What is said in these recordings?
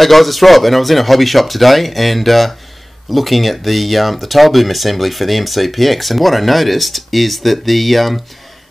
Hey guys, it's Rob, and I was in a hobby shop today and uh, looking at the um, the tail boom assembly for the MCPX. And what I noticed is that the um,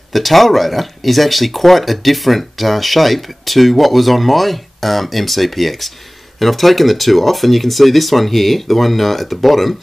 the tail rotor is actually quite a different uh, shape to what was on my um, MCPX. And I've taken the two off, and you can see this one here, the one uh, at the bottom,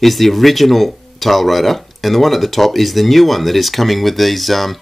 is the original tail rotor, and the one at the top is the new one that is coming with these um,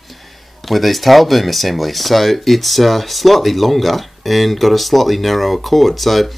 with these tail boom assemblies. So it's uh, slightly longer and got a slightly narrower chord. So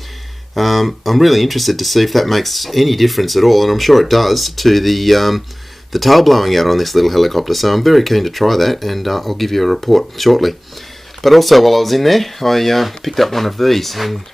um, I'm really interested to see if that makes any difference at all, and I'm sure it does to the um, the tail blowing out on this little helicopter. So I'm very keen to try that, and uh, I'll give you a report shortly. But also, while I was in there, I uh, picked up one of these, and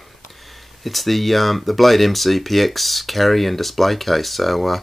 it's the um, the Blade MCPX carry and display case. So uh,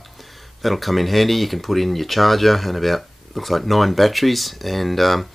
that'll come in handy. You can put in your charger and about looks like nine batteries and um,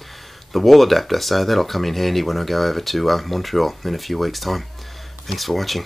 the wall adapter so that'll come in handy when I go over to uh, Montreal in a few weeks time. Thanks for watching.